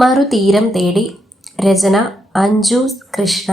മറുതീരം തേടി രചന Anju Krishna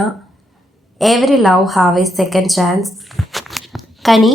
every love have a second chance. Kani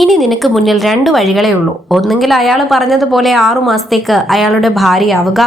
ഇനി നിനക്ക് മുന്നിൽ രണ്ട് വഴികളേ ഉള്ളൂ. ഒന്നുകിൽ അയാൾ പറഞ്ഞതുപോലെ ആറു മാസത്തേക്ക് അയാളുടെ ഭാര്യയാവുക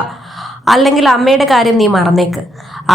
അല്ലെങ്കിൽ അമ്മയുടെ കാര്യം നീ മറന്നേക്ക്.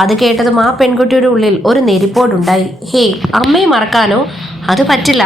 അത് കേട്ടതും ആ പെൺകുട്ടിയുടെ ഉള്ളിൽ ഒരു നെരിപ്പോടുണ്ടായി. ഹേ അമ്മയെ മറക്കാനോ? അത് പറ്റില്ല.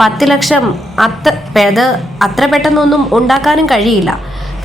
പത്ത് ലക്ഷം അത്ര അത് അത്ര പെട്ടെന്നൊന്നും ഉണ്ടാക്കാനും കഴിയില്ല.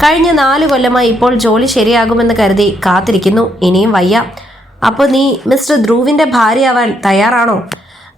കഴിഞ്ഞ നാല് കൊല്ലമായി ഇപ്പോൾ ജോലി ശരിയാകുമെന്ന് കരുതി കാത്തിരിക്കുന്നു. ഇനിയും വയ്യ. അപ്പോൾ നീ മിസ്റ്റർ ധ്രുവിന്റെ ഭാര്യയാവാൻ തയ്യാറാണോ?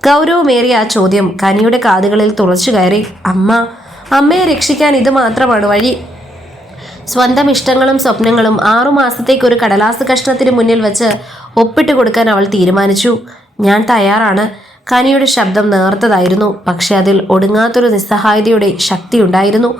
ഗൗരവമേറിയ ആ ചോദ്യം കനിയുടെ കാതുകളിൽ തുളച്ചു കയറി. അമ്മ അമ്മയെ രക്ഷിക്കാൻ ഇത് മാത്രമാണ് വഴി. സ്വന്തം ഇഷ്ടങ്ങളും സ്വപ്നങ്ങളും ആറുമാസത്തേക്ക് ഒരു കടലാസ് കഷ്ണത്തിന് മുന്നിൽ വെച്ച് ഒപ്പിട്ട് കൊടുക്കാൻ അവൾ തീരുമാനിച്ചു. ഞാൻ തയ്യാറാണ്. കനിയുടെ ശബ്ദം നേർത്തതായിരുന്നു. പക്ഷെ അതിൽ ഒടുങ്ങാത്തൊരു നിസ്സഹായതയുടെ ശക്തിയുണ്ടായിരുന്നു.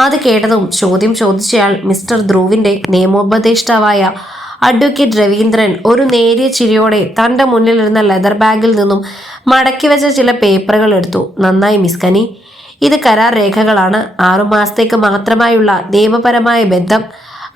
അത് കേട്ടതും ചോദ്യം ചോദിച്ചയാൾ മിസ്റ്റർ ധ്രുവിന്റെ നിയമോപദേഷ്ടാവായ അഡ്വക്കേറ്റ് രവീന്ദ്രൻ ഒരു നേരിയ ചിരിയോടെ തന്റെ മുന്നിലിരുന്ന ലെതർ ബാഗിൽ നിന്നും മടക്കി വെച്ച ചില പേപ്പറുകൾ എടുത്തു. നന്നായി മിസ് കനി. ഇത് കരാർ രേഖകളാണ്. ആറുമാസത്തേക്ക് മാത്രമായുള്ള നിയമപരമായ ബന്ധം.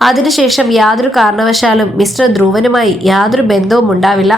അതിനുശേഷം യാതൊരു കാരണവശാലും മിസ്റ്റർ ധ്രുവനുമായി യാതൊരു ബന്ധവും ഉണ്ടാവില്ല.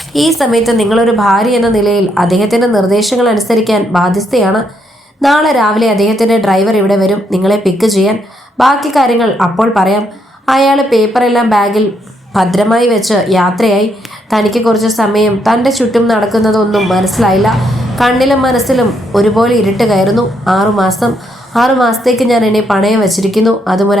ഈ സമയത്ത് നിങ്ങളൊരു ഭാര്യ എന്ന നിലയിൽ അദ്ദേഹത്തിന്റെ നിർദ്ദേശങ്ങൾ അനുസരിക്കാൻ ബാധ്യസ്ഥയാണ്. നാളെ രാവിലെ അദ്ദേഹത്തിന്റെ ഡ്രൈവർ ഇവിടെ വരും. നിങ്ങളെ പിക്ക് ചെയ്യാൻ. ബാക്കി കാര്യങ്ങൾ അപ്പോൾ പറയാം. അയാൾ പേപ്പറെല്ലാം ബാഗിൽ ഭദ്രമായി വെച്ച് യാത്രയായി. തനിക്ക് കുറച്ച് സമയം. തന്റെ ചുറ്റും നടക്കുന്നതൊന്നും മനസ്സിലായില്ല. കണ്ണിലും മനസ്സിലും ഒരുപോലെ ഇരുട്ട് കയറുന്നു. ആറുമാസം ആറുമാസത്തേക്ക് ഞാൻ എന്നെ പണയം വച്ചിരിക്കുന്നു. അതും ഒരു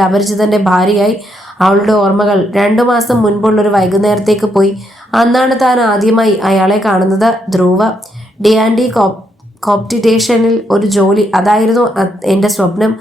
അപരിചിതന്റെ ഭാര്യയായി. അവളുടെ ഓർമ്മകൾ രണ്ടു മാസം മുൻപുള്ളൊരു വൈകുന്നേരത്തേക്ക് പോയി. അന്നാണ് താൻ ആദ്യമായി അയാളെ കാണുന്നത്. ധ്രുവ. ഡിയാൻഡി കോപ് കോപ്റ്റിറ്റേഷനിൽ ഒരു ജോലി. അതായിരുന്നു എന്റെ സ്വപ്നം.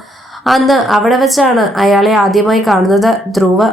അന്ന് അവിടെ വെച്ചാണ് അയാളെ ആദ്യമായി കാണുന്നത് ധ്രുവ.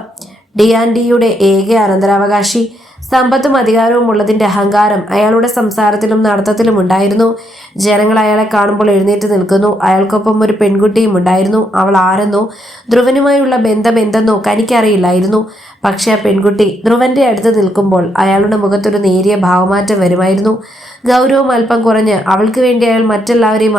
ഡി ആൻഡ് ഡിയുടെ ഏക അനന്തരാവകാശി. സമ്പത്തും അധികാരവും ഉള്ളതിന്റെ അഹങ്കാരം അയാളുടെ സംസാരത്തിലും നടത്തത്തിലും ഉണ്ടായിരുന്നു. ജനങ്ങൾ അയാളെ കാണുമ്പോൾ എഴുന്നേറ്റ് നിൽക്കുന്നു. അയാൾക്കൊപ്പം ഒരു പെൺകുട്ടിയും ഉണ്ടായിരുന്നു. അവൾ ആരെന്നോ ധ്രുവനുമായുള്ള ബന്ധം എന്തെന്നോ കനിക്കറിയില്ലായിരുന്നു. പക്ഷേ ആ പെൺകുട്ടി ധ്രുവന്റെ അടുത്ത് നിൽക്കുമ്പോൾ അയാളുടെ മുഖത്തൊരു നേരിയ ഭാവമാറ്റം വരുമായിരുന്നു. ഗൗരവം അല്പം കുറഞ്ഞ് അവൾക്ക് വേണ്ടി അയാൾ മറ്റെല്ലാവരെയും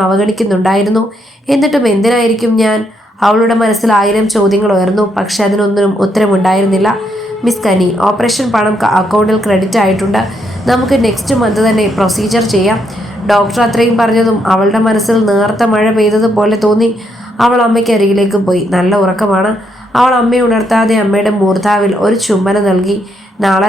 അവഗണിക്കുന്നുണ്ടായിരുന്നു. എന്നിട്ടും എന്തിനായിരിക്കും ഞാൻ? അവളുടെ മനസ്സിൽ ആയിരം ചോദ്യങ്ങൾ ഉയർന്നു. പക്ഷെ അതിനൊന്നിനും ഉത്തരമുണ്ടായിരുന്നില്ല. മിസ് കനി ഓപ്പറേഷൻ പണം അക്കൗണ്ടിൽ ക്രെഡിറ്റ് ആയിട്ടുണ്ട്. നമുക്ക് നെക്സ്റ്റ് മന്ത് തന്നെ പ്രൊസീജിയർ ചെയ്യാം. ഡോക്ടർ അത്രയും പറഞ്ഞതും അവളുടെ മനസ്സിൽ നേർത്ത മഴ പെയ്തതുപോലെ തോന്നി. അവൾ അമ്മയ്ക്ക് അരികിലേക്ക് പോയി. നല്ല ഉറക്കമാണ്. അവൾ അമ്മയെ ഉണർത്താതെ അമ്മയുടെ മൂർധാവിൽ ഒരു ചുംബനം നൽകി. നാളെ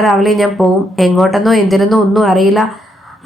രാവിലെ ഞാൻ പോവും. എങ്ങോട്ടെന്നോ എന്തിനെന്നോ ഒന്നും അറിയില്ല.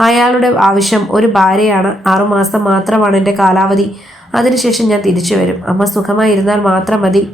അയാളുടെ ആവശ്യം ഒരു ഭാര്യയാണ്. ആറുമാസം മാത്രമാണ് എന്റെ കാലാവധി. അതിനുശേഷം ഞാൻ തിരിച്ചു വരും. അമ്മ സുഖമായിരുന്നാൽ മാത്രം മതി.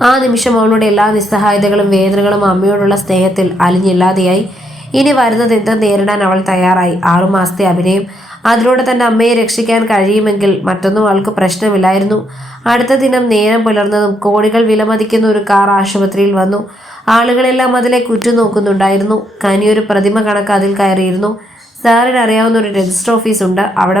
ആ നിമിഷം അവളുടെ എല്ലാ നിസ്സഹായതകളും വേദനകളും അമ്മയോടുള്ള സ്നേഹത്തിൽ അലിഞ്ഞില്ലാതെയായി. ഇനി വരുന്നത് എന്തും നേരിടാൻ അവൾ തയ്യാറായി? ആറുമാസത്തെ അഭിനയം. അതിലൂടെ തന്റെ അമ്മയെ രക്ഷിക്കാൻ കഴിയുമെങ്കിൽ മറ്റൊന്നും അവൾക്ക് പ്രശ്നമില്ലായിരുന്നു. അടുത്ത ദിനം നേരം പുലർന്നതും കോടികൾ വിലമതിക്കുന്ന ഒരു കാർ ആശുപത്രിയിൽ വന്നു. ആളുകളെല്ലാം അതിലെ കുറ്റുനോക്കുന്നുണ്ടായിരുന്നു. കനിയൊരു പ്രതിമ കണക്ക് അതിൽ കയറിയിരുന്നു. സാറിന് അറിയാവുന്ന ഒരു രജിസ്റ്റർ ഓഫീസ് ഉണ്ട്. അവിടെ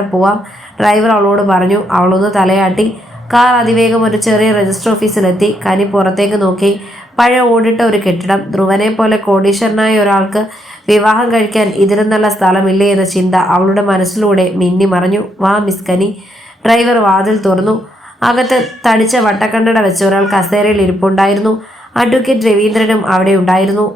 പോവാം. ഡ്രൈവർ അവളോട് പറഞ്ഞു അവളൊന്ന് തലയാട്ടി. കാർ അതിവേഗം ഒരു ചെറിയ രജിസ്റ്റർ ഓഫീസിലെത്തി കനി പുറത്തേക്ക് നോക്കി. പഴയ ഓടിട്ട ഒരു കെട്ടിടം. ധ്രുവനെ പോലെ കോടീശ്വരനായ ഒരാൾക്ക് വിവാഹം കഴിക്കാൻ ഇതിലും നല്ല സ്ഥലമില്ലേ എന്ന ചിന്ത അവളുടെ മനസ്സിലൂടെ മിന്നി മറഞ്ഞു. വാ മിസ് കനി. ഡ്രൈവർ വാതിൽ തുറന്നു. അകത്ത് തടിച്ച വട്ടക്കണ്ണട വെച്ച ഒരാൾ കസേരയിൽ ഇരിപ്പുണ്ടായിരുന്നു. അഡ്വക്കേറ്റ് രവീന്ദ്രനും അവിടെ ഉണ്ടായിരുന്നു.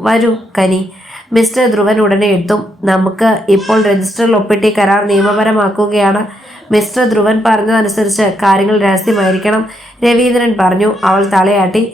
വരൂ കനി. മിസ്റ്റർ ധ്രുവൻ ഉടനെ എത്തും. നമുക്ക് ഇപ്പോൾ രജിസ്റ്ററിൽ ഒപ്പിട്ടി കരാർ നിയമപരമാക്കുകയാണ്. മിസ്റ്റർ ധ്രുവൻ പറഞ്ഞതനുസരിച്ച് കാര്യങ്ങൾ രഹസ്യമായിരിക്കണം രവീന്ദ്രൻ പറഞ്ഞു. അവൾ തലയാട്ടി.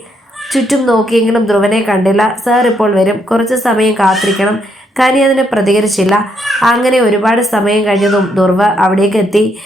ചുറ്റും നോക്കിയെങ്കിലും ധ്രുവനെ കണ്ടില്ല. സാർ ഇപ്പോൾ വരും. കുറച്ച് സമയം കാത്തിരിക്കണം. കനി അതിന് പ്രതികരിച്ചില്ല. അങ്ങനെ ഒരുപാട് സമയം കഴിഞ്ഞതും ദുർവ അവിടേക്ക് എത്തി.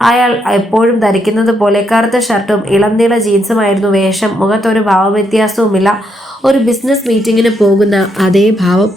അയാൾ എപ്പോഴും ധരിക്കുന്നത് പോലെ കറുത്ത ഷർട്ടും ഇളം നീള ജീൻസുമായിരുന്നു വേഷം. മുഖത്തൊരു ഭാവവ്യത്യാസവുമില്ല. ഒരു ബിസിനസ് മീറ്റിങ്ങിന് പോകുന്ന അതേ ഭാവം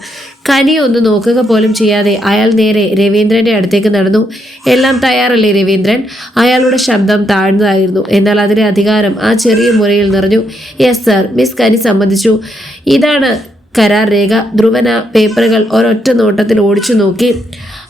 കനി ഒന്ന് നോക്കുക പോലും ചെയ്യാതെ അയാൾ നേരെ രവീന്ദ്രന്റെ അടുത്തേക്ക് നടന്നു. എല്ലാം തയ്യാറല്ലേ രവീന്ദ്രൻ? അയാളുടെ ശബ്ദം താഴ്ന്നതായിരുന്നു. എന്നാൽ അതിന്റെ അധികാരം ആ ചെറിയ മുറിയിൽ നിറഞ്ഞു. യെസ് സർ മിസ് കനി സമ്മതിച്ചു. ഇതാണ് കരാർ രേഖ ധ്രുവന പേപ്പറുകൾ ഒരൊറ്റ നോട്ടത്തിൽ ഓടിച്ചു നോക്കി.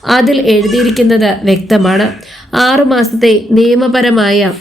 അതിൽ എഴുതിയിരിക്കുന്നത് വ്യക്തമാണ്. ആറുമാസത്തെ നിയമപരമായ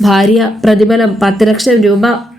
ഭാര്യ പ്രതിഫലം പത്ത് ലക്ഷം രൂപ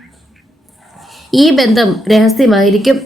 ഈ ബന്ധം രഹസ്യമായിരിക്കും.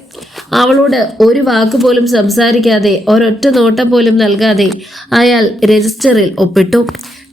അവളോട് ഒരു വാക്ക് പോലും സംസാരിക്കാതെ ഒരൊറ്റ നോട്ടം പോലും നൽകാതെ അയാൾ രജിസ്റ്ററിൽ ഒപ്പിട്ടു.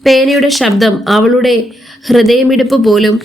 പേനയുടെ ശബ്ദം അവളുടെ ഹൃദയമിടിപ്പ് പോലും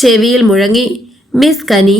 ചെവിയിൽ മുഴങ്ങി മിസ് കനി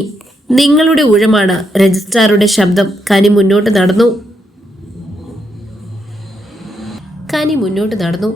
നിങ്ങളുടെ ഊഴമാണ് രജിസ്ട്രാറുടെ ശബ്ദം കനി മുന്നോട്ട് നടന്നു. കനി മുന്നോട്ട് നടന്നു.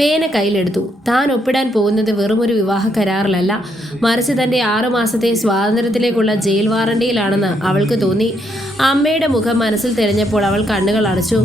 പേന കയ്യിലെടുത്തു. താൻ ഒപ്പിടാൻ പോകുന്നത് വെറുമൊരു വിവാഹ കരാറിലല്ല. മറിച്ച് തന്റെ ആറുമാസത്തെ സ്വാതന്ത്ര്യത്തിലേക്കുള്ള ജയിൽ വാറണ്ടിയിലാണെന്ന് അവൾക്ക് തോന്നി. അമ്മയുടെ മുഖം മനസ്സിൽ തെളിഞ്ഞപ്പോൾ അവൾ കണ്ണുകൾ അടച്ചു.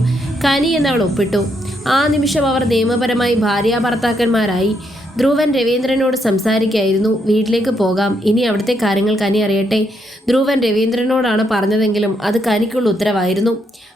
കനി എന്നവൾ ഒപ്പിട്ടു. ആ നിമിഷം അവർ നിയമപരമായി ഭാര്യ ഭർത്താക്കന്മാരായി. ധ്രുവൻ രവീന്ദ്രനോട് സംസാരിക്കായിരുന്നു. വീട്ടിലേക്ക് പോകാം. ഇനി അവിടുത്തെ കാര്യങ്ങൾ കനി അറിയട്ടെ. ധ്രുവൻ രവീന്ദ്രനോടാണ് പറഞ്ഞതെങ്കിലും അത് കനിക്കുള്ള ഉത്തരവായിരുന്നു.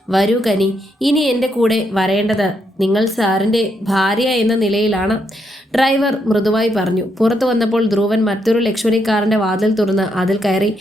വരൂ കനി ഇനി എന്റെ കൂടെ വരേണ്ടത് നിങ്ങൾ സാറിന്റെ ഭാര്യ എന്ന നിലയിലാണ് ഡ്രൈവർ മൃദുവായി പറഞ്ഞു. പുറത്തു വന്നപ്പോൾ ധ്രുവൻ മറ്റൊരു ലക്ഷറി കാറിന്റെ വാതിൽ തുറന്ന് അതിൽ കയറി.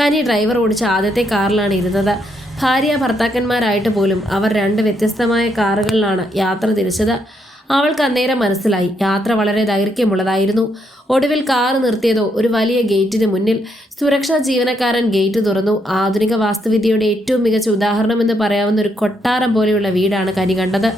കനി ഡ്രൈവർ ഓടിച്ച ആദ്യത്തെ കാറിലാണ് ഇരുന്നത്. ഭാര്യ ഭർത്താക്കന്മാരായിട്ട് പോലും അവർ രണ്ട് വ്യത്യസ്തമായ കാറുകളിലാണ് യാത്ര തിരിച്ചത്. അവൾക്ക് അന്നേരം മനസ്സിലായി. യാത്ര വളരെ ദൈർഘ്യമുള്ളതായിരുന്നു. ഒടുവിൽ കാർ നിർത്തിയതോ ഒരു വലിയ ഗേറ്റിന് മുന്നിൽ സുരക്ഷാ ജീവനക്കാരൻ ഗേറ്റ് തുറന്നു. ആധുനിക വാസ്തുവിദ്യയുടെ ഏറ്റവും മികച്ച ഉദാഹരണമെന്ന് പറയാവുന്ന ഒരു കൊട്ടാരം പോലെയുള്ള വീടാണ് കനി കണ്ടത്.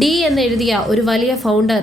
ഡി എന്ന് എഴുതിയ ഒരു വലിയ ഫൗണ്ടർ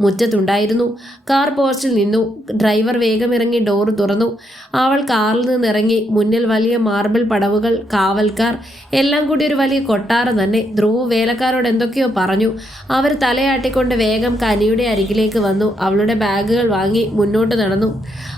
മുറ്റത്തുണ്ടായിരുന്നു. കാർ പോർച്ചിൽ നിന്നു. ഡ്രൈവർ വേഗം ഇറങ്ങി ഡോർ തുറന്നു. അവൾ കാറിൽ നിന്നിറങ്ങി. മുന്നിൽ വലിയ മാർബിൾ പടവുകൾ കാവൽക്കാർ എല്ലാം കൂടി ഒരു വലിയ കൊട്ടാരം തന്നെ. ധ്രുവ് വേലക്കാരോട് എന്തൊക്കെയോ പറഞ്ഞു. അവർ തലയാട്ടിക്കൊണ്ട് വേഗം കനിയുടെ അരികിലേക്ക് വന്നു. അവളുടെ ബാഗുകൾ വാങ്ങി മുന്നോട്ട് നടന്നു.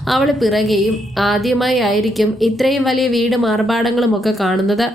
അവൾ പിറകെയും ആദ്യമായി ആയിരിക്കും ഇത്രയും വലിയ വീട് മാർബാടങ്ങളും ഒക്കെ കാണുന്നത്.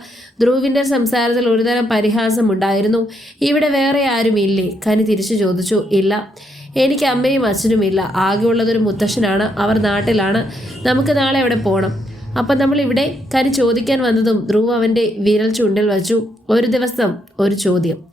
ധ്രുവിന്റെ സംസാരത്തിൽ ഒരുതരം പരിഹാസമുണ്ടായിരുന്നു ഇവിടെ വേറെ ആരും ഇല്ലേ കനി തിരിച്ചു ചോദിച്ചു. ഇല്ല. എനിക്ക് അമ്മയും അച്ഛനും ഇല്ല. ആകെയുള്ളതൊരു മുത്തശ്ശനാണ്. അവർ നാട്ടിലാണ്. നമുക്ക് നാളെ അവിടെ പോകണം അപ്പം നമ്മൾ ഇവിടെ കനി ചോദിക്കാൻ വന്നതും ധ്രുവ് അവന്റെ വിരൽ ചുണ്ടിൽ വച്ചു. ഒരു ദിവസം ഒരു ചോദ്യം.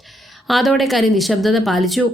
അതോടെ കനി നിശബ്ദത പാലിച്ചു.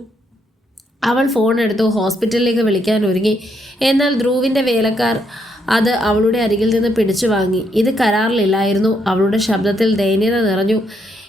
അവൾ ഫോൺ എടുത്തു. ഹോസ്പിറ്റലിലേക്ക് വിളിക്കാൻ ഒരുങ്ങി. എന്നാൽ ധ്രുവിന്റെ വേലക്കാർ അത് അവളുടെ അരികിൽ നിന്ന് പിടിച്ചു വാങ്ങി. ഇത് കരാറിലില്ലായിരുന്നു. അവളുടെ ശബ്ദത്തിൽ ദയനീയത നിറഞ്ഞു.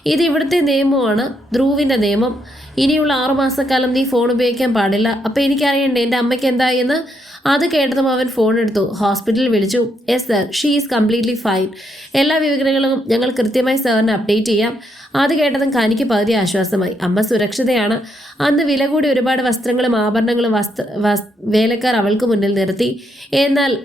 ഇത് ഇവിടുത്തെ നിയമമാണ്. ധ്രുവിന്റെ നിയമം. ഇനിയുള്ള ആറുമാസക്കാലം നീ ഫോൺ ഉപയോഗിക്കാൻ പാടില്ല. അപ്പോൾ എനിക്കറിയണ്ടേ എന്റെ അമ്മയ്ക്ക് എന്തായി എന്ന്? അത് കേട്ടതും അവൻ ഫോൺ എടുത്തു. ഹോസ്പിറ്റലിൽ വിളിച്ചു. Yes sir she is completely fine എല്ലാ വിവരങ്ങളും ഞങ്ങൾ കൃത്യമായി സാറിന് അപ്ഡേറ്റ് ചെയ്യാം. അത് കേട്ടതും കാനിക്ക് പകുതി ആശ്വാസമായി. അമ്മ സുരക്ഷിതയാണ്. അന്ന് വില കൂടി ഒരുപാട് വസ്ത്രങ്ങളും ആഭരണങ്ങളും വസ്ത്ര വസ് വേലക്കാർ അവൾക്ക് മുന്നിൽ നിർത്തി. എന്നാൽ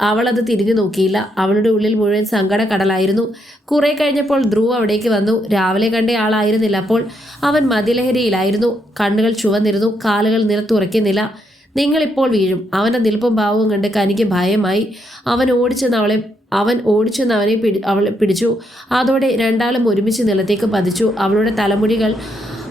അവൾ അത് തിരിഞ്ഞു നോക്കിയില്ല. അവളുടെ ഉള്ളിൽ മുഴുവൻ സങ്കട കടലായിരുന്നു കുറെ കഴിഞ്ഞപ്പോൾ ധ്രുവ് അവിടേക്ക് വന്നു. രാവിലെ കണ്ട ആളായിരുന്നില്ല അപ്പോൾ. അവൻ മതിലഹരിയിലായിരുന്നു. കണ്ണുകൾ ചുവന്നിരുന്നു. കാലുകൾ നിലത്തുറയ്ക്കുന്നില്ല. നിങ്ങളിപ്പോൾ വീഴും. അവന്റെ നിൽപ്പും ഭാവവും കണ്ട് കനിക്ക് ഭയമായി. അവൻ ഓടിച്ചെന്ന് അവളെ അവൻ ഓടിച്ചെന്ന് അവനെ പിടി അവളെ പിടിച്ചു. അതോടെ രണ്ടാളും ഒരുമിച്ച് നിലത്തേക്ക് പതിച്ചു. അവളുടെ തലമുടികൾ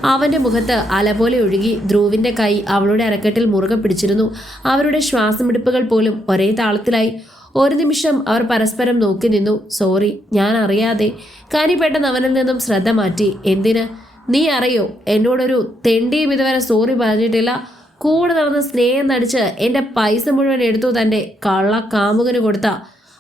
അവന്റെ മുഖത്ത് അലപോലെ ഒഴുകി. ധ്രുവിന്റെ കൈ അവളുടെ അരക്കെട്ടിൽ മുറുകെ പിടിച്ചിരുന്നു. അവരുടെ ശ്വാസമെടുപ്പുകൾ പോലും ഒരേ താളത്തിലായി. ഒരു നിമിഷം അവർ പരസ്പരം നോക്കി നിന്നു. സോറി ഞാൻ അറിയാതെ. കനി പെട്ടെന്ന് അവനിൽ നിന്നും ശ്രദ്ധ മാറ്റി. എന്തിന്? നീ അറിയോ? എന്നോടൊരു തെണ്ടിയും ഇതുവരെ സോറി പറഞ്ഞിട്ടില്ല. കൂടെ നടന്ന് സ്നേഹം നടിച്ച് എന്റെ പൈസ മുഴുവൻ എടുത്തു തന്റെ കള്ള കാമുകന് കൊടുത്ത.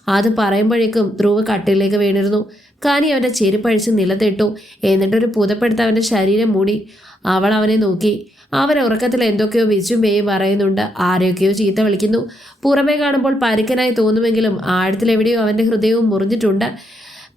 അത് പറയുമ്പോഴേക്കും ധ്രുവ് കട്ടിലേക്ക് വീണിരുന്നു. കാനി അവന്റെ ചെരുപ്പഴിച്ച് നിലത്തിട്ടു. എന്നിട്ടൊരു പുതപ്പെടുത്ത് അവന്റെ ശരീരം മൂടി. അവൾ അവനെ നോക്കി. അവൻ ഉറക്കത്തിൽ എന്തൊക്കെയോ വിച്ചും വേയും പറയുന്നുണ്ട്. ആരെയൊക്കെയോ ചീത്ത വിളിക്കുന്നു. പുറമേ കാണുമ്പോൾ പരുക്കനായി തോന്നുമെങ്കിലും ആഴത്തിലെവിടെയോ അവന്റെ ഹൃദയവും മുറിഞ്ഞിട്ടുണ്ട്.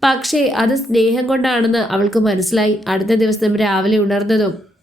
പക്ഷേ അത് സ്നേഹം കൊണ്ടാണെന്ന് അവൾക്ക് മനസ്സിലായി. അടുത്ത ദിവസം രാവിലെ ഉണർന്നതും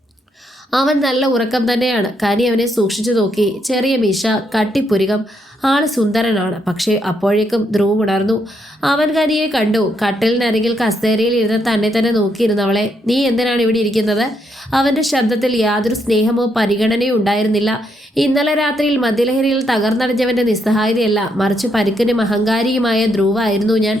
അവൻ നല്ല ഉറക്കം തന്നെയാണ്. കനി അവനെ സൂക്ഷിച്ചു നോക്കി. ചെറിയ മീശ കട്ടിപ്പുരികം. ആൾ സുന്ദരനാണ്. പക്ഷേ അപ്പോഴേക്കും ധ്രുവ് ഉണർന്നു. അവൻ കനിയെ കണ്ടു. കട്ടിലിനരികിൽ കസേരയിൽ ഇരുന്ന് തന്നെ തന്നെ നോക്കിയിരുന്നവളെ നീ എന്തിനാണ് ഇവിടെ ഇരിക്കുന്നത്? അവന്റെ ശബ്ദത്തിൽ യാതൊരു സ്നേഹമോ പരിഗണനയോ ഉണ്ടായിരുന്നില്ല. ഇന്നലെ രാത്രിയിൽ മദ്യലഹരിയിൽ തകർന്നടഞ്ഞവന്റെ നിസ്സഹായതയല്ല. മറിച്ച് പരിക്കനും അഹങ്കാരിയുമായ ധ്രുവായിരുന്നു ഞാൻ.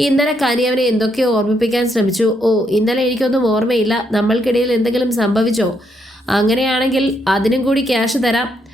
ഇന്നലെ കനി അവനെ എന്തൊക്കെയോ ഓർമ്മിപ്പിക്കാൻ ശ്രമിച്ചു. ഓ ഇന്നലെ എനിക്കൊന്നും ഓർമ്മയില്ല. നമ്മൾക്കിടയിൽ എന്തെങ്കിലും സംഭവിച്ചോ? അങ്ങനെയാണെങ്കിൽ അതിനും കൂടി ക്യാഷ് തരാം.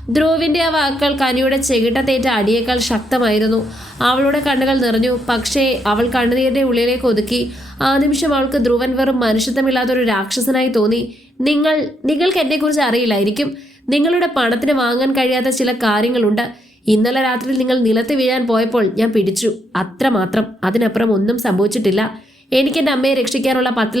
ധ്രുവിന്റെ ആ വാക്കുകൾ കനിയുടെ ചെകിട്ടത്തേറ്റ അടിയേക്കാൾ ശക്തമായിരുന്നു. അവളുടെ കണ്ണുകൾ നിറഞ്ഞു. പക്ഷേ അവൾ കണ്ണുനീരിന്റെ ഉള്ളിലേക്ക് ഒതുക്കി. ആ നിമിഷം അവൾക്ക് ധ്രുവൻ വെറും മനുഷ്യത്വമില്ലാത്തൊരു രാക്ഷസനായി തോന്നി. നിങ്ങൾ നിങ്ങൾക്ക് എന്നെക്കുറിച്ച് അറിയില്ലായിരിക്കും. നിങ്ങളുടെ പണത്തിന് വാങ്ങാൻ കഴിയാത്ത ചില കാര്യങ്ങളുണ്ട്. ഇന്നലെ രാത്രി നിങ്ങൾ നിലത്ത് വീഴാൻ പോയപ്പോൾ ഞാൻ പിടിച്ചു. അത്രമാത്രം അതിനപ്പുറം ഒന്നും സംഭവിച്ചിട്ടില്ല. എനിക്ക് എന്റെ അമ്മയെ രക്ഷിക്കാനുള്ള പത്ത്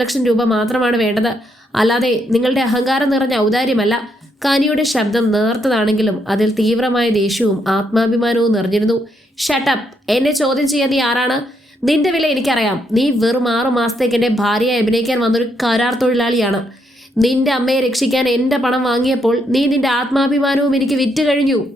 ലക്ഷം രൂപ മാത്രമാണ് വേണ്ടത്. അല്ലാതെ നിങ്ങളുടെ അഹങ്കാരം നിറഞ്ഞ ഔദാര്യമല്ല. കാനിയുടെ ശബ്ദം നേർത്തതാണെങ്കിലും അതിൽ തീവ്രമായ ദേഷ്യവും ആത്മാഭിമാനവും നിറഞ്ഞിരുന്നു. ഷട്ടപ്പ് എന്നെ ചോദ്യം ചെയ്യാൻ നീ ആരാണ്? നിന്റെ വില എനിക്കറിയാം. നീ വെറും ആറു മാസത്തേക്ക് എന്റെ ഭാര്യയെ അഭിനയിക്കാൻ വന്നൊരു കരാർ തൊഴിലാളിയാണ്. നിന്റെ അമ്മയെ രക്ഷിക്കാൻ എന്റെ പണം വാങ്ങിയപ്പോൾ നീ നിന്റെ ആത്മാഭിമാനവും എനിക്ക് വിറ്റ് കഴിഞ്ഞു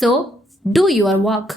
so do your walk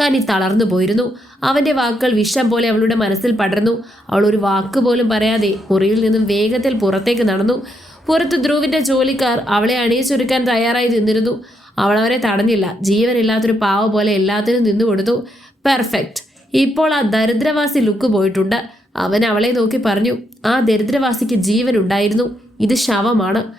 Kani തളർന്നു പോയിരുന്നു. അവന്റെ വാക്കുകൾ വിഷം പോലെ അവളുടെ മനസ്സിൽ പടർന്നു. അവൾ ഒരു വാക്ക് പോലും പറയാതെ മുറിയിൽ നിന്നും വേഗത്തിൽ പുറത്തേക്ക് നടന്നു. പുറത്ത് ധ്രുവിന്റെ ജോലിക്കാർ അവളെ അണിയിച്ചൊരുക്കാൻ തയ്യാറായി നിന്നിരുന്നു. അവൾ അവരെ തടഞ്ഞില്ല. ജീവനില്ലാത്തൊരു പാവ പോലെ എല്ലാത്തിനും നിന്നു കൊടുത്തു. പെർഫെക്റ്റ് ഇപ്പോൾ ആ ദരിദ്രവാസി ലുക്ക് പോയിട്ടുണ്ട്. അവൻ അവളെ നോക്കി പറഞ്ഞു ആ ദരിദ്രവാസിക്ക് ജീവൻ ഉണ്ടായിരുന്നു. ഇത് ശവമാണ്.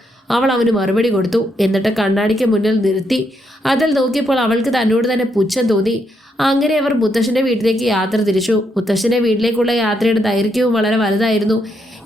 അവൾ അവന് മറുപടി കൊടുത്തു. എന്നിട്ട് കണ്ണാടിക്ക് മുന്നിൽ നിർത്തി. അതിൽ നോക്കിയപ്പോൾ അവൾക്ക് തന്നോട് തന്നെ പുച്ഛം തോന്നി. അങ്ങനെ അവർ മുത്തശ്ശന്റെ വീട്ടിലേക്ക് യാത്ര തിരിച്ചു. മുത്തശ്ശന്റെ വീട്ടിലേക്കുള്ള യാത്രയുടെ ദൈർഘ്യവും വളരെ വലുതായിരുന്നു.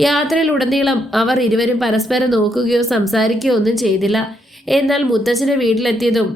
യാത്രയിലുടനീളം അവർ ഇരുവരും പരസ്പരം നോക്കുകയോ സംസാരിക്കുകയോ ഒന്നും ചെയ്തില്ല. എന്നാൽ മുത്തശ്ശന്റെ വീട്ടിലെത്തിയതും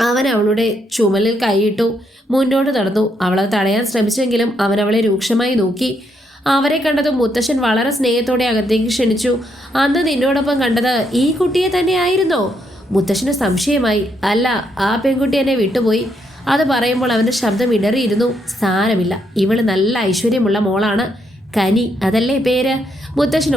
അവൻ അവളുടെ ചുമലിൽ കൈയിട്ടു മുന്നോട്ട് നടന്നു. അവളെ തടയാൻ ശ്രമിച്ചെങ്കിലും അവൻ അവളെ രൂക്ഷമായി നോക്കി. അവരെ കണ്ടതും മുത്തശ്ശൻ വളരെ സ്നേഹത്തോടെ അകത്തേക്ക് ക്ഷണിച്ചു. അന്ന് നിന്നോടൊപ്പം കണ്ടത് ഈ കുട്ടിയെ തന്നെയായിരുന്നോ. മുത്തശ്ശന് സംശയമായി. അല്ല ആ പെൺകുട്ടി എന്നെ വിട്ടുപോയി. അത് പറയുമ്പോൾ അവന്റെ ശബ്ദം ഇടറിയിരുന്നു. സാരമില്ല ഇവൾ നല്ല ഐശ്വര്യമുള്ള മോളാണ്. കനി അതല്ലേ പേര്? മുത്തശ്ശൻ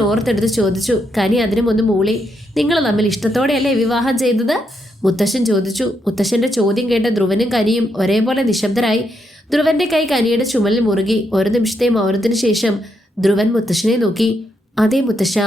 ഓർത്തെടുത്ത് ചോദിച്ചു. കനി അതിനു മുന്ന് മൂളി നിങ്ങൾ തമ്മിൽ ഇഷ്ടത്തോടെയല്ലേ വിവാഹം ചെയ്തത്? മുത്തശ്ശൻ ചോദിച്ചു. മുത്തശ്ശന്റെ ചോദ്യം കേട്ട ധ്രുവനും കനിയും ഒരേപോലെ നിശബ്ദരായി. ധ്രുവന്റെ കൈ കനിയുടെ ചുമലിൽ മുറുകി ഒരു നിമിഷത്തെ മൗനത്തിന് ശേഷം ധ്രുവൻ മുത്തശ്ശനെ നോക്കി അതേ മുത്തശ്ശ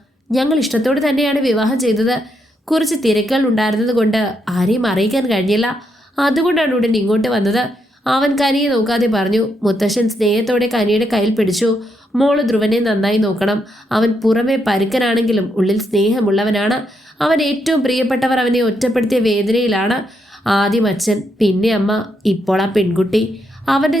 ഞങ്ങൾ ഇഷ്ടത്തോടെ തന്നെയാണ് വിവാഹം ചെയ്തത്. കുറച്ച് തിരക്കുകൾ ഉണ്ടായിരുന്നത് കൊണ്ട് ആരെയും അറിയിക്കാൻ കഴിഞ്ഞില്ല. അതുകൊണ്ടാണ് ഉടൻ ഇങ്ങോട്ട് വന്നത്. അവൻ കനിയെ നോക്കാതെ പറഞ്ഞു മുത്തശ്ശൻ സ്നേഹത്തോടെ കനിയുടെ കയ്യിൽ പിടിച്ചു. മോൾ ധ്രുവനെ നന്നായി നോക്കണം. അവൻ പുറമെ പരുക്കനാണെങ്കിലും ഉള്ളിൽ സ്നേഹമുള്ളവനാണ്. അവൻ ഏറ്റവും പ്രിയപ്പെട്ടവർ അവനെ ഒറ്റപ്പെടുത്തിയ വേദനയിലാണ്. ആദ്യം അച്ഛൻ പിന്നെ അമ്മ ഇപ്പോൾ ആ പെൺകുട്ടി. അവന്റെ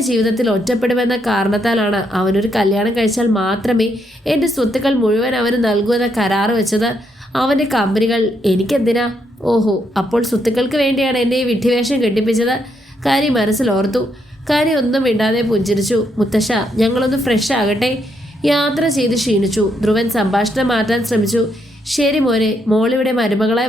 ജീവിതത്തിൽ ഒറ്റപ്പെടുമെന്ന കാരണത്താലാണ് അവനൊരു കല്യാണം കഴിച്ചാൽ മാത്രമേ എന്റെ സ്വത്തുക്കൾ മുഴുവൻ അവന് നൽകുമെന്ന കരാർ വെച്ചത് അവന്റെ കമ്പനികൾ. എനിക്കെന്തിനാ? ഓഹോ അപ്പോൾ സ്വത്തുക്കൾക്ക് വേണ്ടിയാണ് എന്നെ ഈ വിഡ്ഢിവേഷം കെട്ടിപ്പിച്ചത്. കാര്യം മനസ്സിലോർത്തു കാര്യം ഒന്നും മിണ്ടാതെ പുഞ്ചിരിച്ചു. മുത്തശ്ശ ഞങ്ങളൊന്ന് ഫ്രഷ് ആകട്ടെ. യാത്ര ചെയ്ത് ക്ഷീണിച്ചു. ധ്രുവൻ സംഭാഷണം മാറ്റാൻ ശ്രമിച്ചു. ശരി മോനെ മോളിവിടെ മരുമകളായി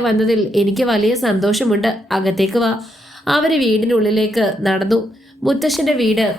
വന്നതിൽ എനിക്ക് വലിയ സന്തോഷമുണ്ട്. അകത്തേക്ക് വാ. അവർ വീടിനുള്ളിലേക്ക് നടന്നു. മുത്തശ്ശന്റെ വീട്.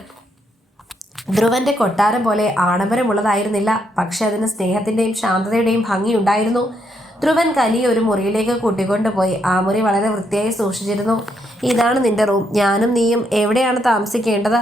ധ്രുവന്റെ കൊട്ടാരം പോലെ ആഡംബരമുള്ളതായിരുന്നില്ല. പക്ഷെ അതിന് സ്നേഹത്തിന്റെയും ശാന്തതയുടെയും ഭംഗിയുണ്ടായിരുന്നു ധ്രുവൻ കനി ഒരു മുറിയിലേക്ക് കൂട്ടിക്കൊണ്ടുപോയി. ആ മുറി വളരെ വൃത്തിയായി സൂക്ഷിച്ചിരുന്നു. ഇതാണ് നിന്റെ റൂം. ഞാനും നീയും എവിടെയാണ് താമസിക്കേണ്ടത്?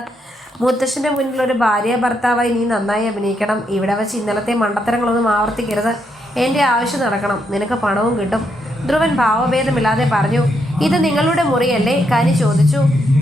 മുത്തശ്ശന്റെ മുന്നിൽ ഒരു ഭാര്യ ഭർത്താവായി നീ നന്നായി അഭിനയിക്കണം. ഇവിടെ വെച്ച് ഇന്നലത്തെ മണ്ടത്തരങ്ങളൊന്നും ആവർത്തിക്കരുത്. എന്റെ ആവശ്യം നടക്കണം. നിനക്ക് പണവും കിട്ടും. ധ്രുവൻ ഭാവഭേദമില്ലാതെ പറഞ്ഞു ഇത് നിങ്ങളുടെ മുറിയല്ലേ? കനി ചോദിച്ചു.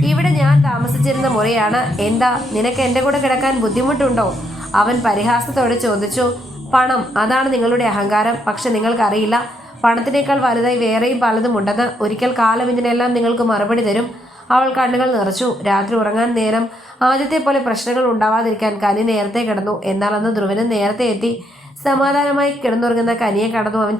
ഇവിടെ ഞാൻ താമസിച്ചിരുന്ന മുറിയാണ്. എന്താ നിനക്ക് എന്റെ കൂടെ കിടക്കാൻ ബുദ്ധിമുട്ടുണ്ടോ? അവൻ പരിഹാസത്തോടെ ചോദിച്ചു. പണം അതാണ് നിങ്ങളുടെ അഹങ്കാരം. പക്ഷെ നിങ്ങൾക്കറിയില്ല പണത്തിനേക്കാൾ വലുതായി വേറെയും പലതും ഉണ്ടെന്ന്. ഒരിക്കൽ കാലം നിങ്ങൾക്ക് മറുപടി തരും. അവൾ കണ്ണുകൾ നിറച്ചു. രാത്രി ഉറങ്ങാൻ നേരം ആദ്യത്തെ പോലെ പ്രശ്നങ്ങൾ ഉണ്ടാവാതിരിക്കാൻ കനി നേരത്തെ കിടന്നു. എന്നാൽ അന്ന് ധ്രുവനും നേരത്തെ എത്തി. സമാധാനമായി കിടന്നുറങ്ങുന്ന കനിയെ കടന്നു അവൻ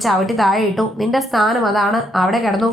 ചവിട്ടി താഴെ ഇട്ടു നിന്റെ സ്ഥാനം അതാണ്. അവിടെ കിടന്നു.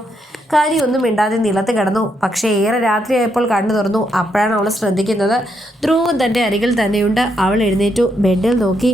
കനി ഒന്നും മിണ്ടാതെ നിലത്ത് കിടന്നു. പക്ഷേ ഏറെ രാത്രിയായപ്പോൾ കണ്ണു തുറന്നു. അപ്പോഴാണ് അവൾ ശ്രദ്ധിക്കുന്നത്. ധ്രുവൻ തന്റെ അരികിൽ തന്നെയുണ്ട്. അവൾ എഴുന്നേറ്റു. ബെഡിൽ നോക്കി.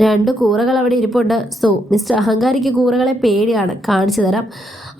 രണ്ട് കൂറകൾ അവിടെ ഇരിപ്പുണ്ട്. സോ മിസ്റ്റർ അഹങ്കാരിക്ക് കൂറകളെ പേടിയാണ്. കാണിച്ചു തരാം.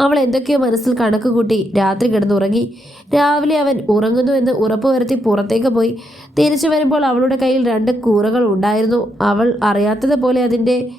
അവൾ എന്തൊക്കെയോ മനസ്സിൽ കണക്ക് കൂട്ടി രാത്രി കിടന്നുറങ്ങി. രാവിലെ അവൻ ഉറങ്ങുന്നു എന്ന് ഉറപ്പുവരുത്തി പുറത്തേക്ക് പോയി. തിരിച്ചു വരുമ്പോൾ അവളുടെ കയ്യിൽ രണ്ട് കൂറകൾ ഉണ്ടായിരുന്നു. അവൾ അറിയാത്തതുപോലെ അതിന്റെ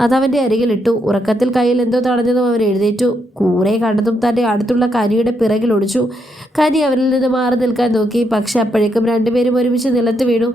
അതവന്റെ അരികിലിട്ടു ഉറക്കത്തിൽ കയ്യിൽ എന്തോ തടഞ്ഞതും അവൻ എഴുന്നേറ്റു. കൂറെ കണ്ടതും തന്റെ അടുത്തുള്ള കനിയുടെ പിറകിൽ ഒടിച്ചു കനി അവരിൽ നിന്ന് മാറി നിൽക്കാൻ നോക്കി. പക്ഷെ അപ്പോഴേക്കും രണ്ടുപേരും ഒരുമിച്ച് നിലത്ത് വീണു.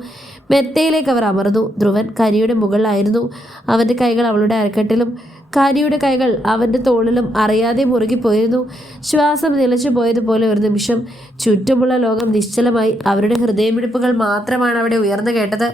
മെത്തയിലേക്ക് അവർ അമർന്നു. ധ്രുവൻ കരിയുടെ മുകളിലായിരുന്നു. അവന്റെ കൈകൾ അവളുടെ അരക്കെട്ടിലും കരിയുടെ കൈകൾ അവന്റെ തോളിലും അറിയാതെ മുറുകിപ്പോയിരുന്നു ശ്വാസം നിലച്ചു പോയതുപോലെ ഒരു നിമിഷം ചുറ്റുമുള്ള ലോകം നിശ്ചലമായി. അവരുടെ ഹൃദയമിടിപ്പുകൾ മാത്രമാണ് അവിടെ ഉയർന്നു കേട്ടത്.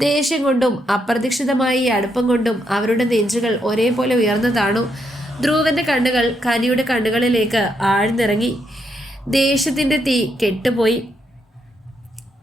ദേഷ്യം കൊണ്ടും അപ്രതീക്ഷിതമായ ഈ അടുപ്പം കൊണ്ടും അവരുടെ നെഞ്ചുകൾ ഒരേപോലെ ഉയർന്നതാണു ധ്രുവന്റെ കണ്ണുകൾ കനിയുടെ കണ്ണുകളിലേക്ക് ആഴ്ന്നിറങ്ങി. ദേഷ്യത്തിന്റെ തീ കെട്ടുപോയി.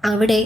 അവിടെ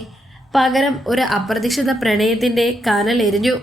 പകരം ഒരു അപ്രതീക്ഷിത പ്രണയത്തിന്റെ കാനൽ എരിഞ്ഞു.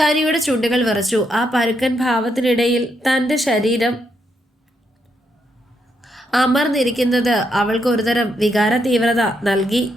കരിയുടെ ചുണ്ടുകൾ വിറച്ചു. ആ പരുക്കൻ ഭാവത്തിനിടയിൽ തന്റെ ശരീരം അമർന്നിരിക്കുന്നത് അവൾക്ക് ഒരുതരം വികാര തീവ്രത നൽകി.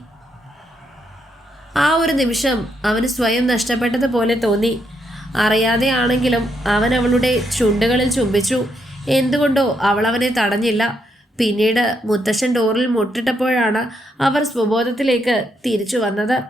ആ ഒരു നിമിഷം അവന് സ്വയം നഷ്ടപ്പെട്ടതുപോലെ തോന്നി. അറിയാതെ ആണെങ്കിലും അവൻ അവളുടെ ചുണ്ടുകളിൽ ചുംബിച്ചു. എന്തുകൊണ്ടോ അവൾ അവനെ തടഞ്ഞില്ല. പിന്നീട് മുത്തശ്ശൻ ഡോറിൽ മുട്ടിട്ടപ്പോഴാണ് അവർ സ്വബോധത്തിലേക്ക് തിരിച്ചു വന്നത്.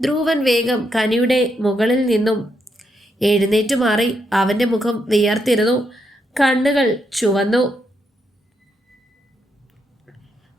ധ്രുവൻ വേഗം കനിയുടെ മുകളിൽ നിന്നും എഴുന്നേറ്റു മാറി അവന്റെ മുഖം വിയർത്തിരുന്നു. കണ്ണുകൾ ചുവന്നു.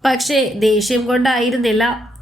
പക്ഷേ ദേഷ്യം കൊണ്ടായിരുന്നില്ല.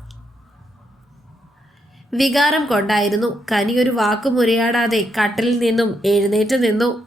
വികാരം കൊണ്ടായിരുന്നു കനി ഒരു വാക്കും മുറിയാടാതെ കട്ടിലിൽ നിന്നും എഴുന്നേറ്റ് നിന്നു.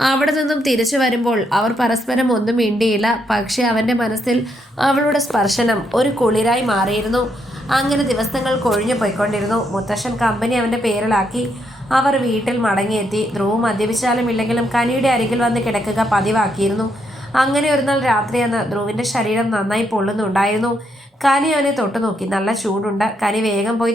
അവിടെ നിന്നും തിരിച്ചു വരുമ്പോൾ അവർ പരസ്പരം ഒന്നും മിണ്ടിയില്ല. പക്ഷെ അവന്റെ മനസ്സിൽ അവളുടെ സ്പർശനം ഒരു കുളിരായി മാറിയിരുന്നു. അങ്ങനെ ദിവസങ്ങൾ കൊഴിഞ്ഞു പോയിക്കൊണ്ടിരുന്നു. മുത്തശ്ശൻ കമ്പനി അവന്റെ പേരിലാക്കി. അവർ വീട്ടിൽ മടങ്ങിയെത്തി. ധ്രുവ് മദ്യപിച്ചാലും ഇല്ലെങ്കിലും കനിയുടെ അരികിൽ വന്ന് കിടക്കുക പതിവാക്കിയിരുന്നു. അങ്ങനെ ഒരു നാൾ രാത്രിയെന്ന് ധ്രുവിന്റെ ശരീരം നന്നായി പൊള്ളുന്നുണ്ടായിരുന്നു. കനി അവനെ തൊട്ടു നോക്കി നല്ല ചൂടുണ്ട്. കനി വേഗം പോയി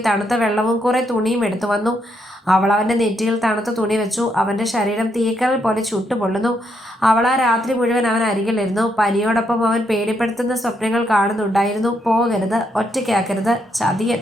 തണുത്ത വെള്ളവും കുറേ തുണിയും എടുത്തു വന്നു. അവൾ അവന്റെ നെറ്റിയിൽ തണുത്ത തുണി വെച്ചു. അവന്റെ ശരീരം തീക്കനൽ പോലെ ചുട്ടുപൊള്ളുന്നു. അവൾ ആ രാത്രി മുഴുവൻ അവൻ അരികിലിരുന്നു. പനിയോടൊപ്പം അവൻ പേടിപ്പെടുത്തുന്ന സ്വപ്നങ്ങൾ കാണുന്നുണ്ടായിരുന്നു. പോകരുത് ഒറ്റയ്ക്കാക്കരുത് ചതിയൻ.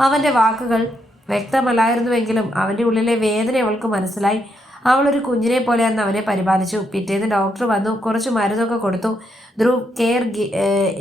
അവന്റെ വാക്കുകൾ വ്യക്തമല്ലായിരുന്നുവെങ്കിലും അവന്റെ ഉള്ളിലെ വേദന അവൾക്ക് മനസ്സിലായി. അവൾ ഒരു കുഞ്ഞിനെ പോലെ അന്ന് അവനെ പരിപാലിച്ചു. പിറ്റേന്ന് ഡോക്ടർ വന്നു. കുറച്ച് മരുന്നൊക്കെ കൊടുത്തു. ധ്രുവ് കെയർ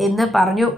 എന്ന് പറഞ്ഞു.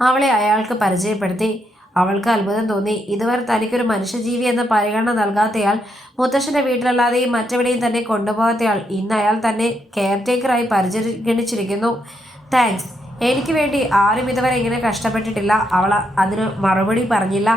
അവളെ അയാൾക്ക് പരിചയപ്പെടുത്തി. അവൾക്ക് അത്ഭുതം തോന്നി. ഇതുവരെ തനിക്കൊരു മനുഷ്യജീവി എന്ന പരിഗണന നൽകാത്തയാൾ മുത്തശ്ശന്റെ വീട്ടിലല്ലാതെയും മറ്റെവിടെയും തന്നെ കൊണ്ടുപോകാത്തയാൾ ഇന്ന് അയാൾ തന്നെ കെയർ ടേക്കറായി പരിചരിക്കണിച്ചിരിക്കുന്നു താങ്ക്സ് എനിക്ക് വേണ്ടി ആരും ഇതുവരെ ഇങ്ങനെ കഷ്ടപ്പെട്ടിട്ടില്ല. അവൾ അതിന് മറുപടി പറഞ്ഞില്ല.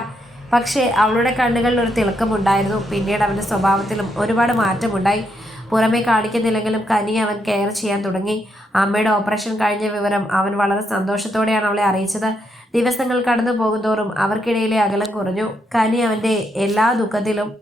പക്ഷേ അവളുടെ കണ്ണുകളിൽ ഒരു തിളക്കമുണ്ടായിരുന്നു പിന്നീട് അവന്റെ സ്വഭാവത്തിലും ഒരുപാട് മാറ്റമുണ്ടായി. പുറമേ കാണിക്കുന്നില്ലെങ്കിലും കനി അവൻ കെയർ ചെയ്യാൻ തുടങ്ങി. അമ്മയുടെ ഓപ്പറേഷൻ കഴിഞ്ഞ വിവരം അവൻ വളരെ സന്തോഷത്തോടെയാണ് അവളെ അറിയിച്ചത്. ദിവസങ്ങൾ കടന്നു പോകുന്തോറും അവർക്കിടയിലെ അകലം കുറഞ്ഞു. കനി അവന്റെ എല്ലാ ദുഃഖത്തിലും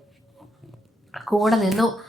കൂടെ നിന്നു.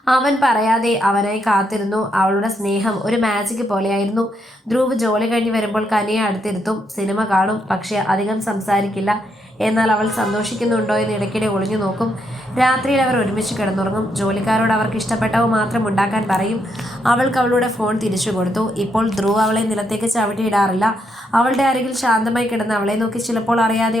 അവൻ പറയാതെ അവനായി കാത്തിരുന്നു. അവളുടെ സ്നേഹം ഒരു മാജിക് പോലെയായിരുന്നു. ധ്രുവ് ജോലി കഴിഞ്ഞ് വരുമ്പോൾ കനിയെ അടുത്തിരുത്തും. സിനിമ കാണും. പക്ഷേ അധികം സംസാരിക്കില്ല. എന്നാൽ അവൾ സന്തോഷിക്കുന്നുണ്ടോ എന്ന് ഇടയ്ക്കിടെ ഒളിഞ്ഞു നോക്കും. രാത്രിയിൽ അവർ ഒരുമിച്ച് കിടന്നുറങ്ങും. ജോലിക്കാരോട് അവർക്ക് ഇഷ്ടപ്പെട്ടവ മാത്രം ഉണ്ടാക്കാൻ പറയും. അവൾക്ക് അവളുടെ ഫോൺ തിരിച്ചു കൊടുത്തു. ഇപ്പോൾ ധ്രുവ് അവളെ നിലത്തേക്ക് ചവിട്ടിയിടാറില്ല. അവളുടെ അരികിൽ ശാന്തമായി കിടന്ന് അവളെ നോക്കി ചിലപ്പോൾ അറിയാതെ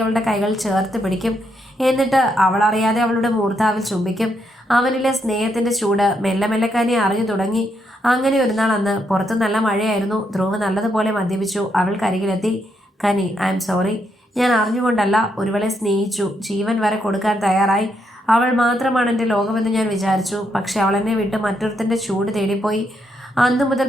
അവളുടെ കൈകൾ ചേർത്ത് പിടിക്കും. എന്നിട്ട് അവൾ അറിയാതെ അവളുടെ മൂർധാവിൽ ചുംബിക്കും. അവനിലെ സ്നേഹത്തിന്റെ ചൂട് മെല്ലെ മെല്ലെ കനി അറിഞ്ഞു തുടങ്ങി. അങ്ങനെ ഒരു നാൾ അന്ന് പുറത്ത് നല്ല മഴയായിരുന്നു. ധ്രുവ് നല്ലതുപോലെ മദ്യപിച്ചു. അവൾ അരികിലെത്തി കനി ഐ എം സോറി. ഞാൻ അറിഞ്ഞുകൊണ്ടല്ല ഒരുവളെ സ്നേഹിച്ചു. ജീവൻ വരെ കൊടുക്കാൻ തയ്യാറായി. അവൾ മാത്രമാണ് എന്റെ ലോകമെന്ന് ഞാൻ വിചാരിച്ചു. പക്ഷെ അവൾ എന്നെ വിട്ട് മറ്റൊരുത്തന്റെ ചൂട് തേടിപ്പോയി. അന്നു മുതൽ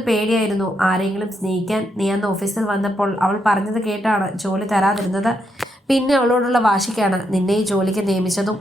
പേടിയായിരുന്നു ആരെങ്കിലും സ്നേഹിക്കാൻ. നീ അന്ന് ഓഫീസിൽ വന്നപ്പോൾ അവൾ പറഞ്ഞത് കേട്ടാണ് ജോലി തരാതിരുന്നത്. പിന്നെ അവളോടുള്ള വാശിക്കാണ് നിന്നെ ഈ ജോലിക്ക് നിയമിച്ചതും.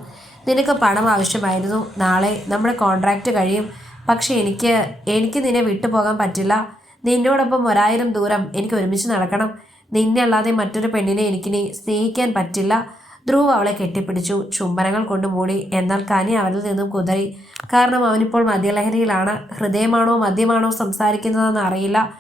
നിനക്ക് പണം ആവശ്യമായിരുന്നു. നാളെ നമ്മുടെ കോൺട്രാക്റ്റ് കഴിയും. പക്ഷെ എനിക്ക് എനിക്ക് നിന്നെ വിട്ടുപോകാൻ പറ്റില്ല. നിന്നോടൊപ്പം ഒരായിരം ദൂരം എനിക്ക് ഒരുമിച്ച് നടക്കണം. നിന്നെ അല്ലാതെ മറ്റൊരു പെണ്ണിനെ എനിക്കിനി സ്നേഹിക്കാൻ പറ്റില്ല. ധ്രുവ് അവളെ കെട്ടിപ്പിടിച്ചു. ചുംബനങ്ങൾ കൊണ്ട് മൂടി. എന്നാൽ കനി അവനിൽ നിന്നും കുതറി. കാരണം അവനിപ്പോൾ മദ്യലഹരിയിലാണ്. ഹൃദയമാണോ മദ്യമാണോ സംസാരിക്കുന്നതെന്ന് അറിയില്ല.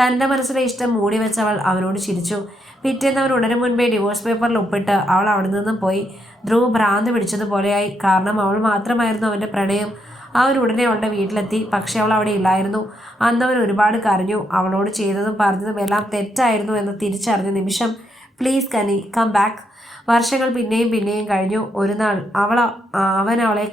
തന്റെ മനസ്സിലെ ഇഷ്ടം മൂടി വെച്ചവൾ അവനോട് ചിരിച്ചു. പിറ്റേന്ന് അവൻ ഉടനെ മുൻപേ ഡിവോഴ്സ് പേപ്പറിൽ ഒപ്പിട്ട് അവൾ അവിടെ നിന്നും പോയി. ധ്രുവ് ഭ്രാന്ത് പിടിച്ചതുപോലെയായി. കാരണം അവൾ മാത്രമായിരുന്നു അവന്റെ പ്രണയം. അവൻ ഉടനെ അവളുടെ വീട്ടിലെത്തി. പക്ഷെ അവൾ അവിടെ ഇല്ലായിരുന്നു. അന്ന് അവൻ ഒരുപാട് കരഞ്ഞു. അവളോട് ചെയ്തതും പറഞ്ഞതും എല്ലാം തെറ്റായിരുന്നു എന്ന് തിരിച്ചറിഞ്ഞ നിമിഷം പ്ലീസ് കനി കം ബാക്ക് വർഷങ്ങൾ പിന്നെയും പിന്നെയും കഴിഞ്ഞു. ഒരു നാൾ അവൾ അവൻ അവളെ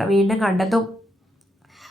വീണ്ടും കണ്ടെത്തും.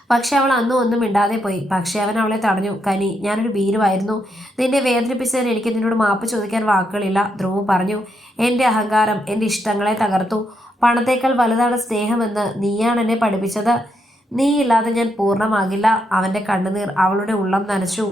പക്ഷെ അവൾ അന്നും ഒന്നും മിണ്ടാതെ പോയി. പക്ഷെ അവൻ അവളെ തടഞ്ഞു. കനി ഞാനൊരു ഭീരുവായിരുന്നു. നിന്നെ വേദനിപ്പിച്ചതിന് എനിക്ക് നിന്നോട് മാപ്പ് ചോദിക്കാൻ വാക്കുകളില്ല ധ്രുവ് പറഞ്ഞു. എന്റെ അഹങ്കാരം എന്റെ ഇഷ്ടങ്ങളെ തകർത്തു. പണത്തേക്കാൾ വലുതാണ് സ്നേഹമെന്ന് നീയാണ് എന്നെ പഠിപ്പിച്ചത്. നീ ഇല്ലാതെ ഞാൻ പൂർണമാകില്ല. അവന്റെ കണ്ണുനീർ അവളുടെ ഉള്ളം നനച്ചു.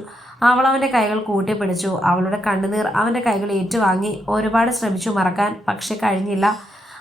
അവൾ അവന്റെ കൈകൾ കൂട്ടിപ്പിടിച്ചു അവളുടെ കണ്ണുനീർ അവന്റെ കൈകൾ ഏറ്റുവാങ്ങി. ഒരുപാട് ശ്രമിച്ചു മറക്കാൻ പക്ഷെ കഴിഞ്ഞില്ല.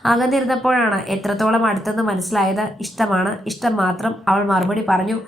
അകന്നിരുന്നപ്പോഴാണ് എത്രത്തോളം അടുത്തെന്ന് മനസ്സിലായത് ഇഷ്ടമാണ്. ഇഷ്ടം മാത്രം അവൾ മറുപടി പറഞ്ഞു.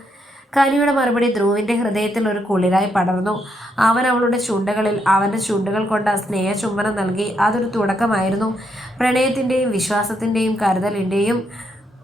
കനിയുടെ മറുപടി ധ്രുവിന്റെ ഹൃദയത്തിൽ ഒരു കുളിരായി പടർന്നു. അവൻ അവളുടെ ചുണ്ടകളിൽ അവന്റെ ചുണ്ടുകൾ കൊണ്ട് സ്നേഹ ചുംബനം നൽകി. അതൊരു തുടക്കമായിരുന്നു. പ്രണയത്തിന്റെയും വിശ്വാസത്തിന്റെയും കരുതലിന്റെയും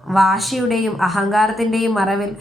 വാശിയുടെയും അഹങ്കാരത്തിന്റെയും മറവിൽ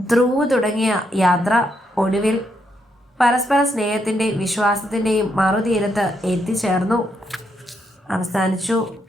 ധ്രുവ് തുടങ്ങിയ യാത്ര ഒടുവിൽ പരസ്പര സ്നേഹത്തിന്റെയും വിശ്വാസത്തിന്റെയും മറുതീരത്ത് എത്തിച്ചേർന്നു. അവസാനിച്ചു.